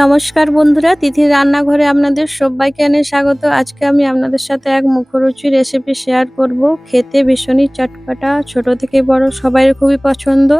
নমস্কার বন্ধুরা তিথির রান্নাঘরে আপনাদের সবাইকে এনে স্বাগত। আজকে আমি আপনাদের সাথে এক মুখরুচি রেসিপি শেয়ার করব। খেতে ভীষণই চটপাটা, ছোট থেকে বড় সবাই খুবই পছন্দ।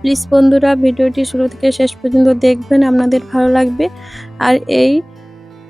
প্লিজ বন্ধুরা, ভিডিওটি শুরু থেকে শেষ পর্যন্ত দেখবেন, আপনাদের ভালো লাগবে। আর এই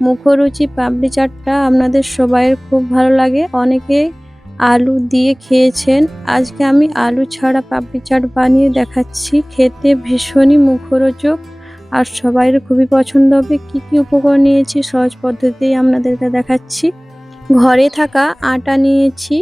মুখরুচি পাপড়ি চাটটা আপনাদের সবাইয়ের খুব ভালো লাগে। অনেকে আলু দিয়ে খেয়েছেন। আজকে আমি আলু ছাড়া পাপড়ি চাট বানিয়ে দেখাচ্ছি। খেতে ভীষণই মুখরোচক। আর সবাইয়ের খুবই পছন্দ হবে। কি কি উপকরণ নিয়েছি? সহজ পদ্ধতিতেই আপনাদেরকে দেখাচ্ছি। ঘরে থাকা আটা নিয়েছি,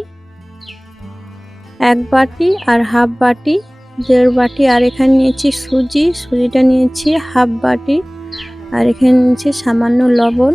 এক বাটি আর হাফ বাটি, দেড় বাটি, আর এখানে নিয়েছি সুজি। সুজিটা নিয়েছি হাফ বাটি, আর এখানে নিয়েছি সামান্য লবণ।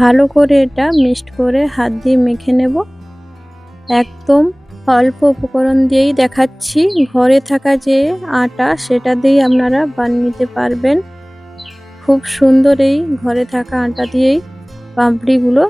ভালো করে এটা মিক্সড করে হাত দিয়ে মেখে নেব। একদম অল্প উপকরণ দিয়েই দেখাচ্ছি। ঘরে থাকা যে আটা, সেটা দিয়েই আপনারা বানিয়ে নিতে পারবেন। খুব সুন্দর এই ঘরে থাকা আটা দিয়েই পাপড়িগুলো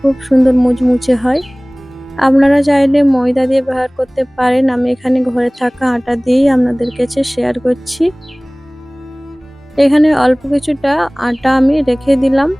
খুব সুন্দর মুচমুচে হয়। আপনারা চাইলে ময়দা দিয়ে ব্যবহার করতে পারেন। আমি এখানে ঘরে থাকা আটা দিয়েই আপনাদের কাছে শেয়ার করছি। এখানে অল্প কিছুটা আটা আমি রেখে দিলাম।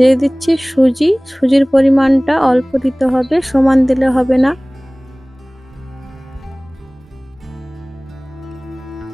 দিয়ে দিচ্ছি সুজি। সুজির পরিমাণটা অল্প দিতে হবে, সমান দিলে হবে না।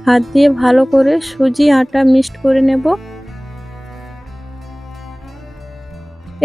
হাত দিয়ে ভালো করে সুজি, আটা মিক্সড করে নেব।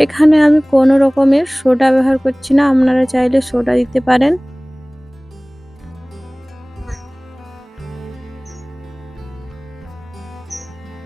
এখানে আমি কোনো রকমের সোডা ব্যবহার করছি না, আপনারা চাইলে সোডা দিতে পারেন।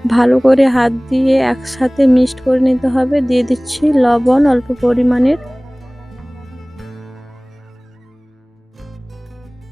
ভালো করে হাত দিয়ে একসাথে মিক্সড করে নিতে হবে। দিয়ে দিচ্ছি লবণ, অল্প পরিমাণের।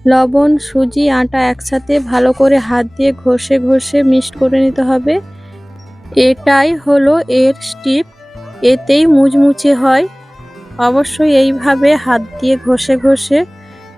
লবণ, সুজি, আটা একসাথে ভালো করে হাত দিয়ে ঘষে ঘষে মিক্সড করে নিতে হবে। এটাই হলো এর স্টিপ। এতেই মুচমুচে হয়। অবশ্যই এইভাবে হাত দিয়ে ঘষে ঘষে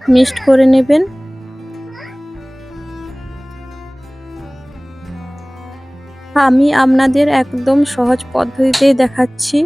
মিক্সড করে নেবেন। আমি আপনাদের একদম সহজ পদ্ধতিতেই দেখাচ্ছি।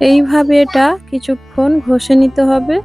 এইভাবে এটা কিছুক্ষণ ঘষে নিতে হবে।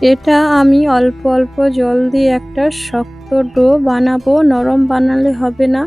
এটা আমি অল্প অল্প জল দিয়ে একটা শক্ত ডো বানাবো। নরম বানালে হবে না।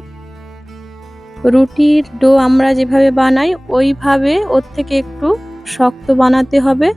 রুটির ডো আমরা যেভাবে বানাই, ওইভাবে ওর থেকে একটু শক্ত বানাতে হবে।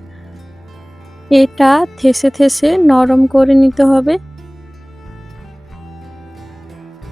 এটা থেসে থেসে নরম করে নিতে হবে।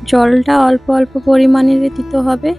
জলটা অল্প অল্প পরিমাণে দিতে হবে।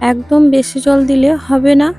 একদম বেশি জল দিলে হবে না।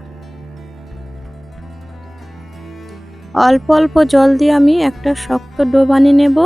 অল্প অল্প জল দিয়ে আমি একটা শক্ত ডো বানিয়ে নেব।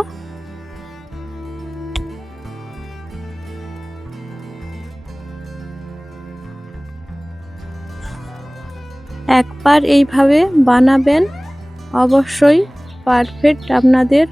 একবার এইভাবে বানাবেন, অবশ্যই পারফেক্ট আপনাদের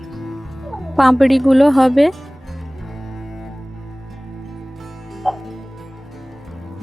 পাপড়িগুলো হবে।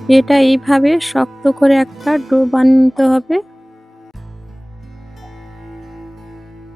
এটা এইভাবে শক্ত করে একটা ডো বানিয়ে হবে।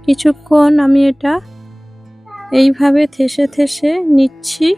কিছুক্ষণ আমি এটা এইভাবে থেসে থেসে নিচ্ছি।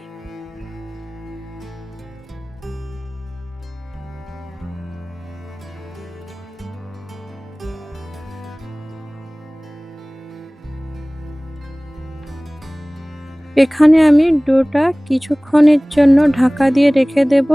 এখানে আমি ডোটা কিছুক্ষণের জন্য ঢাকা দিয়ে রেখে দেব।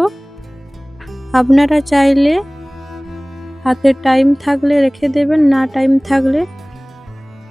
আপনারা চাইলে হাতে টাইম থাকলে রেখে দেবেন, না টাইম থাকলে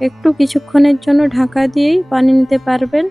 একটু কিছুক্ষণের জন্য ঢাকা দিয়েই পানি নিতে পারবেন।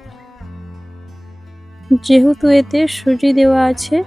যেহেতু এতে সুজি দেওয়া আছে।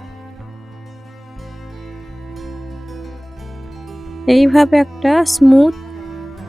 এইভাবে একটা স্মুথ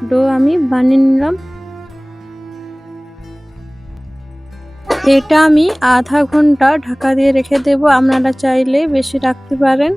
ডো আমি বানিয়ে নিলাম। এটা আমি আধা ঘণ্টা ঢাকা দিয়ে রেখে দেব। আপনারা চাইলে বেশি রাখতে পারেন।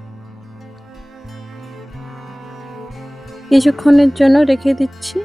কিছুক্ষণের জন্য রেখে দিচ্ছি।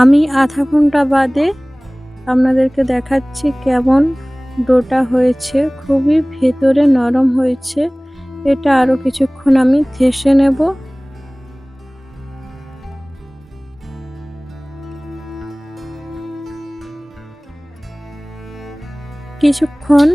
আমি আধা ঘণ্টা বাদে আপনাদেরকে দেখাচ্ছি কেমন ডোটা হয়েছে, খুবই ভেতরে নরম হয়েছে। এটা আরও কিছুক্ষণ আমি থেসে নেব। কিছুক্ষণ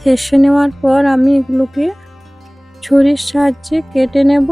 থেসে নেওয়ার পর আমি এগুলোকে ছুরির সাহায্যে কেটে নেব।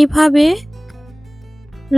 এইভাবে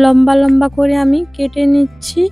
লম্বা লম্বা করে আমি কেটে নিচ্ছি।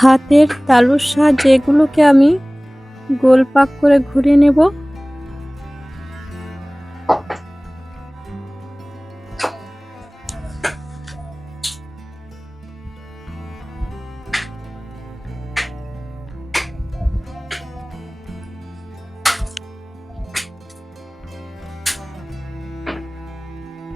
হাতের তালুর সাহায্যে এগুলোকে আমি গোল পাক করে ঘুরিয়ে নেব।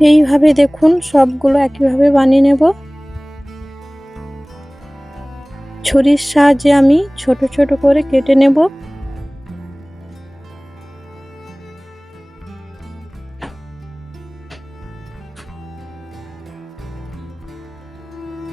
এইভাবে দেখুন, সবগুলো একইভাবে বানিয়ে নেব। ছুরির সাহায্যে আমি ছোট ছোট করে কেটে নেব।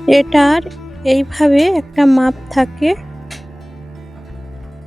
এটার এইভাবে একটা মাপ থাকে।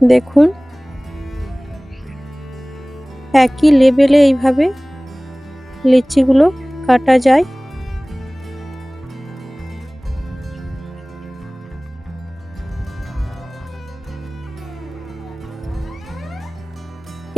দেখুন, একই লেভেলে এইভাবে লিচিগুলো কাটা যায়।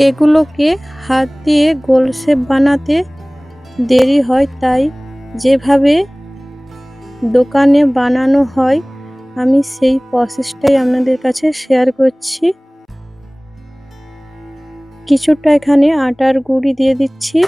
এগুলোকে হাত দিয়ে গোল শেপ বানাতে দেরি হয়, তাই যেভাবে দোকানে বানানো হয়, আমি সেই প্রসেসটাই আপনাদের কাছে শেয়ার করছি। কিছুটা এখানে আটার গুঁড়ি দিয়ে দিচ্ছি।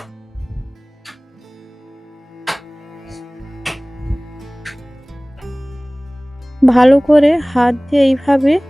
ভালো করে হাত দিয়ে এইভাবে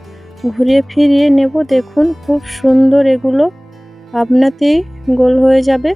ঘুরিয়ে ফিরিয়ে নেব। দেখুন, খুব সুন্দর এগুলো। আপনাতেই গোল হয়ে যাবে।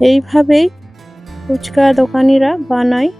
এইভাবেই ফুচকা দোকানিরা বানায়।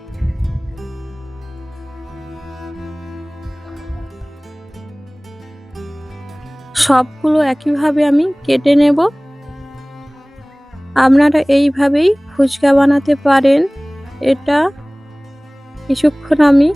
সবগুলো একইভাবে আমি কেটে নেব। আপনারা এইভাবেই ফুচকা বানাতে পারেন। এটা কিছুক্ষণ আমি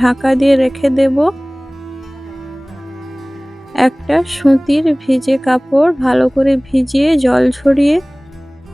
ঢাকা দিয়ে রেখে দেব। একটা সুতির ভিজে কাপড় ভালো করে ভিজিয়ে জল ছড়িয়ে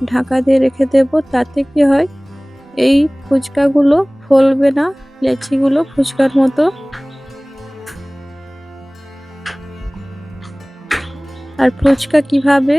ঢাকা দিয়ে রেখে দেব। তাতে কি হয়, এই ফুচকাগুলো ফলবে না, লেচিগুলো ফুচকার মতো। আর ফুচকা কীভাবে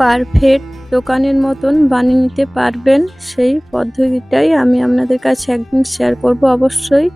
পারফেক্ট দোকানের মতন বানিয়ে নিতে পারবেন, সেই পদ্ধতিটাই আমি আপনাদের কাছে একদিন শেয়ার করব। অবশ্যই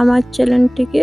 আমার চ্যানেলটিকে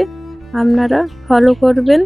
আপনারা ফলো করবেন।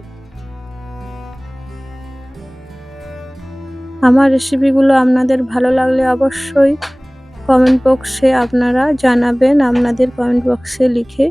আমার রেসিপিগুলো আপনাদের ভালো লাগলে অবশ্যই কমেন্ট বক্সে আপনারা জানাবেন, আপনাদের কমেন্ট বক্সে লিখে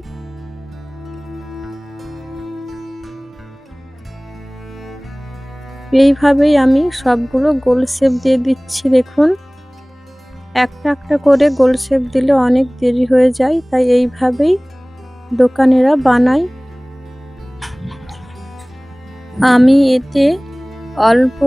এইভাবেই আমি সবগুলো গোল শেপ দিয়ে দিচ্ছি, দেখুন। একটা একটা করে গোল শেপ দিলে অনেক দেরি হয়ে যায়, তাই এইভাবেই দোকানেরা বানায়। আমি এতে অল্প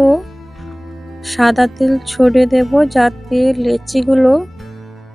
সাদা তেল ছড়িয়ে দেব, যাতে লেচিগুলো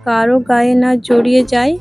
কারও গায়ে না জড়িয়ে যায়।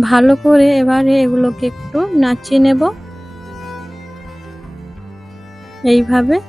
ভালো করে এবারে এগুলোকে একটু নাচিয়ে নেব। এইভাবে।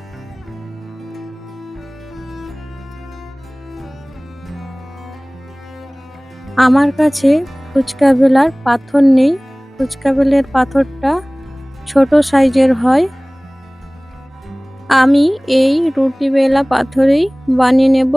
আমার কাছে ফুচকা বেলার পাথর নেই। ফুচকা বেলের পাথরটা ছোট সাইজের হয়। আমি এই রুটি বেলা পাথরেই বানিয়ে নেব।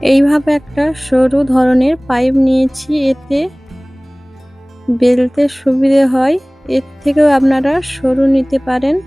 এইভাবে একটা সরু ধরনের পাইপ নিয়েছি, এতে বেলতে সুবিধে হয়। এর থেকেও আপনারা সরু নিতে পারেন।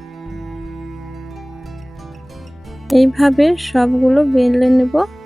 এইভাবে সবগুলো বেলে নেব।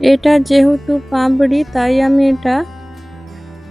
এটা যেহেতু পাঁপড়ি তাই আমি এটা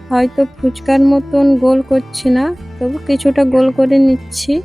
হয়তো ফুচকার মতন গোল করছি না, তবু কিছুটা গোল করে নিচ্ছি।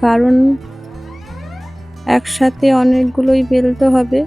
কারণ একসাথে অনেকগুলোই বেলতে হবে।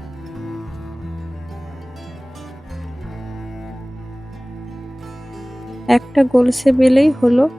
একটা গোলসে বেলেই হলো।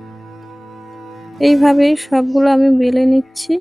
এইভাবেই সবগুলো আমি বেলে নিচ্ছি।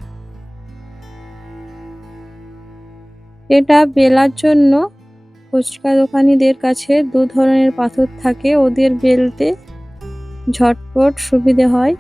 এটা বেলার জন্য ফুচকা দোকানিদের কাছে দু ধরনের পাথর থাকে। ওদের বেলতে ঝটপট সুবিধে হয়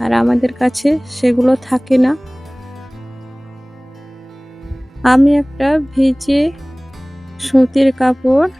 আর আমাদের কাছে সেগুলো থাকে না। আমি একটা ভিজে সুতির কাপড়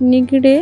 নিগড়ে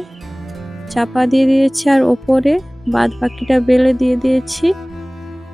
চাপা দিয়ে দিয়েছি আর ওপরে বাদ বাকিটা বেলে দিয়ে দিয়েছি।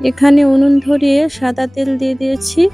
এখানে উনুন ধরিয়ে সাদা তেল দিয়ে দিয়েছি।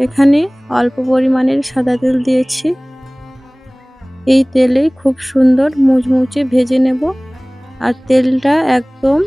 এখানে অল্প পরিমাণের সাদা তেল দিয়েছি। এই তেলে খুব সুন্দর মুচমুচে ভেজে নেব। আর তেলটা একদম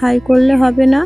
হাই করলে হবে না,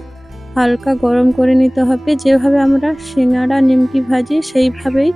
হালকা গরম করে নিতে হবে। যেভাবে আমরা সিঙাড়া নিমকি ভাজি সেইভাবেই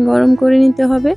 গরম করে নিতে হবে।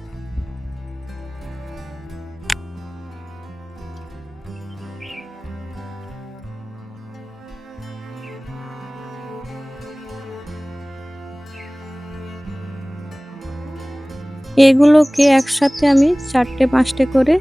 এগুলোকে একসাথে আমি চারটে পাঁচটে করে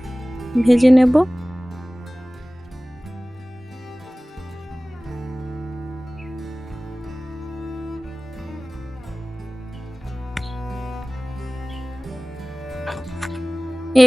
ভেজে নেব।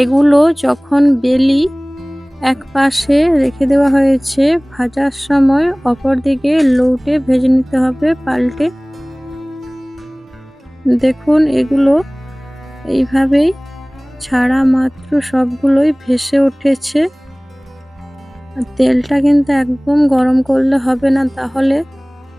এগুলো যখন বেলি এক পাশে রেখে দেওয়া হয়েছে, ভাজার সময় অপর দিকে লৌটে ভেজে নিতে হবে, পাল্টে। দেখুন, এগুলো এইভাবেই ছাড়া মাত্র সবগুলোই ভেসে উঠেছে। তেলটা কিন্তু একদম গরম করলে হবে না, তাহলে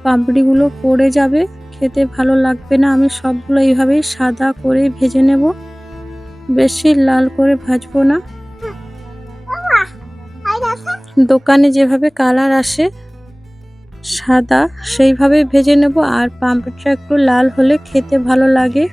পাপড়িগুলো পড়ে যাবে। খেতে ভালো লাগবে না, আমি সবগুলো এইভাবেই সাদা করে ভেজে নেব। বেশি লাল করে ভাজবো না। দোকানে যেভাবে কালার আসে, সাদা সেইভাবে ভেজে নেব। আর পাম্পটা একটু লাল হলে খেতে ভালো লাগে।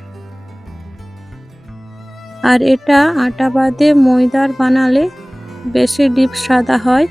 আর এটা আটা বাদে ময়দার বানালে বেশি ডিপ সাদা হয়।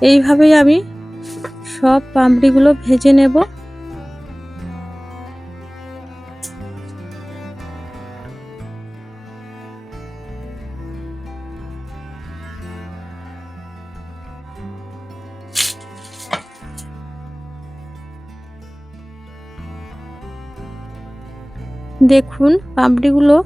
এইভাবেই আমি সব পামড়িগুলো ভেজে নেব। দেখুন, পাপড়িগুলো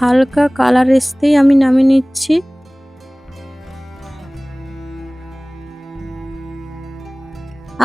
হালকা কালার আসতেই আমি নামিয়ে নিচ্ছি।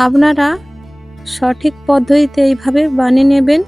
আপনারা সঠিক পদ্ধতিতে এইভাবে বানিয়ে নেবেন।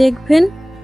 দেখবেন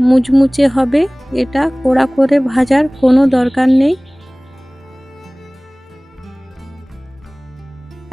মুচমুচে হবে, এটা কোড়া করে ভাজার কোনো দরকার নেই।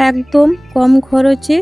একদম কম খরচে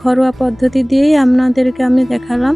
ঘরোয়া পদ্ধতি দিয়েই আপনাদেরকে আমি দেখালাম।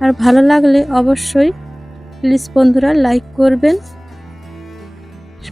আর ভালো লাগলে অবশ্যই প্লিজ বন্ধুরা লাইক করবেন,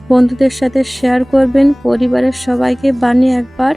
বন্ধুদের সাথে শেয়ার করবেন, পরিবারের সবাইকে বানিয়ে একবার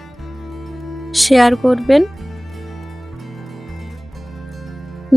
শেয়ার করবেন।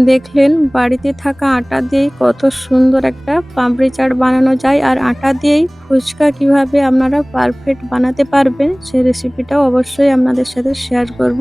দেখলেন বাড়িতে থাকা আটা দিয়েই কত সুন্দর একটা পাপড়ি চাট বানানো যায় আর আটা দিয়েই ফুচকা কীভাবে আপনারা পারফেক্ট বানাতে পারবেন সেই রেসিপিটাও অবশ্যই আপনাদের সাথে শেয়ার করব।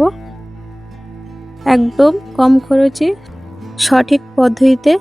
একদম কম খরচে সঠিক পদ্ধতিতে?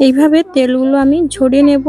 এইভাবে তেলগুলো আমি ঝরিয়ে নেব।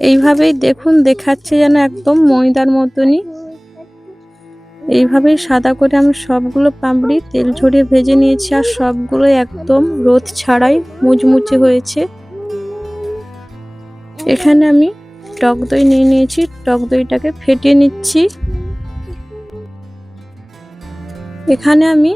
এইভাবেই দেখুন, দেখাচ্ছে যেন একদম ময়দার মতনই। এইভাবেই সাদা করে আমি সবগুলো পাপড়ি তেল ঝরিয়ে ভেজে নিয়েছি আর সবগুলো একদম রোদ ছাড়াই মুচমুচে হয়েছে। এখানে আমি টক দই নিয়ে নিয়েছি, টক দইটাকে ফেটিয়ে নিচ্ছি। এখানে আমি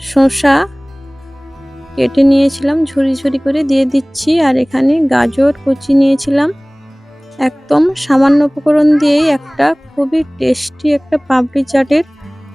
শসা কেটে নিয়েছিলাম ঝুরি ঝুরি করে দিয়ে দিচ্ছি। আর এখানে গাজর কুচি নিয়েছিলাম। একদম সামান্য উপকরণ দিয়েই একটা খুবই টেস্টি একটা পাপড়ি চাটের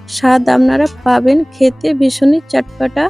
স্বাদ আপনারা পাবেন। খেতে ভীষণই চাটপাটা।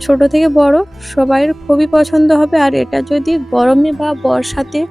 ছোট থেকে বড়, সবাইয়ের খুবই পছন্দ হবে। আর এটা যদি গরমে বা বর্ষাতে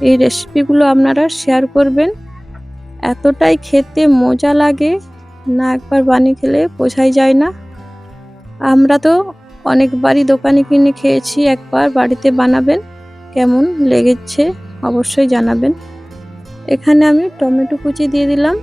এই রেসিপিগুলো আপনারা শেয়ার করবেন, এতটাই খেতে মজা লাগে। না একবার বানিয়ে খেলে বোঝাই যায় না। আমরা তো অনেকবারই দোকানে কিনে খেয়েছি, একবার বাড়িতে বানাবেন। কেমন লেগেছে অবশ্যই জানাবেন। এখানে আমি টমেটো কুচি দিয়ে দিলাম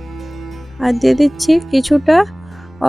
আর দিয়ে দিচ্ছি কিছুটা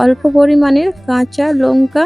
অল্প পরিমাণের কাঁচা লঙ্কা।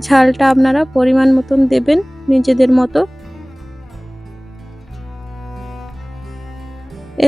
ঝালটা আপনারা পরিমাণ মতন দেবেন নিজেদের মতো।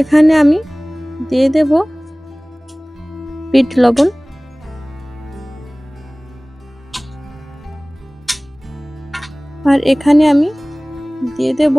এখানে আমি দিয়ে দেব পিঠ লবণ। আর এখানে আমি দিয়ে দেব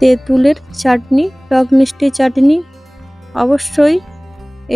তেঁতুলের চাটনি, টক মিষ্টি চাটনি। অবশ্যই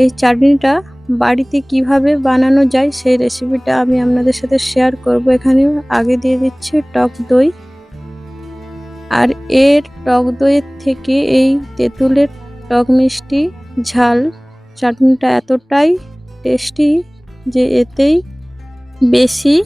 এই চাটনিটা বাড়িতে কীভাবে বানানো যায় সেই রেসিপিটা আমি আপনাদের সাথে শেয়ার করব। এখানে আগে দিয়ে দিচ্ছি টক দই। আর এর টক দইয়ের থেকে এই তেঁতুলের টক মিষ্টি, ঝাল চাটনিটা এতটাই টেস্টি যে এতেই বেশি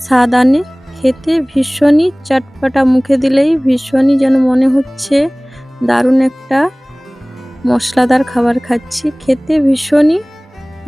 স্বাদ আনে খেতে ভীষণই চটপাটা মুখে দিলেই ভীষণই যেন মনে হচ্ছে দারুণ একটা মশলাদার খাবার খাচ্ছি। খেতে ভীষণই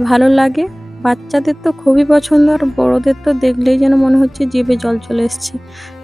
ভালো লাগে। বাচ্চাদের তো খুবই পছন্দ আর বড়োদের তো দেখলেই যেন মনে হচ্ছে জিভে জল চলে এসছে।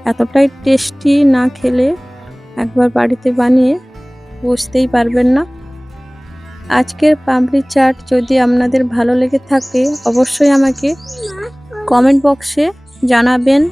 এতটাই টেস্টি না খেলে একবার বাড়িতে বানিয়ে বুঝতেই পারবেন না। আজকের পাপড়ি চাট যদি আপনাদের ভালো লেগে থাকে, অবশ্যই আমাকে কমেন্ট বক্সে জানাবেন,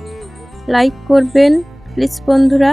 লাইক করবেন। প্লিজ বন্ধুরা,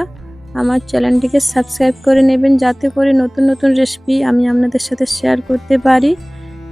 আমার চ্যানেলটিকে সাবস্ক্রাইব করে নেবেন, যাতে করে নতুন নতুন রেসিপি আমি আপনাদের সাথে শেয়ার করতে পারি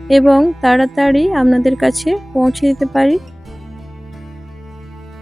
এবং তাড়াতাড়ি আপনাদের কাছে পৌঁছে দিতে পারি।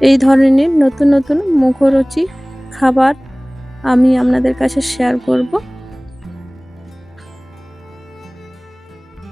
এই ধরনের নতুন নতুন মুখরুচি খাবার আমি আপনাদের কাছে শেয়ার করব।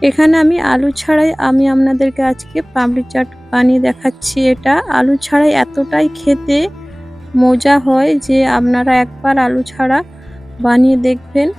এখানে আমি আলু ছাড়াই আমি আপনাদেরকে আজকে পাপড়ি চাট বানিয়ে দেখাচ্ছি এটা। আলু ছাড়াই এতটাই খেতে মজা হয় যে আপনারা একবার আলু ছাড়া বানিয়ে দেখবেন।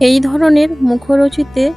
এই ধরনের মুখরোচিতে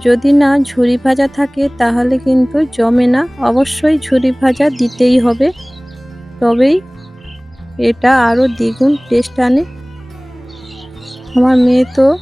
যদি না ঝুরি ভাজা থাকে তাহলে কিন্তু জমে না। অবশ্যই ঝুরি ভাজা দিতেই হবে। তবেই এটা আরও দ্বিগুণ টেস্ট আনে। আমার মেয়ে তো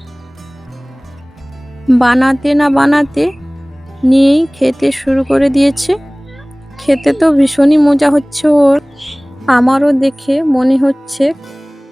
বানাতে না বানাতে নিয়েই খেতে শুরু করে দিয়েছে। খেতে তো ভীষণই মজা হচ্ছে ওর। আমারও দেখে মনে হচ্ছে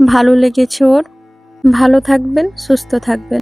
ভালো লেগেছে ওর। ভালো থাকবেন, সুস্থ থাকবেন।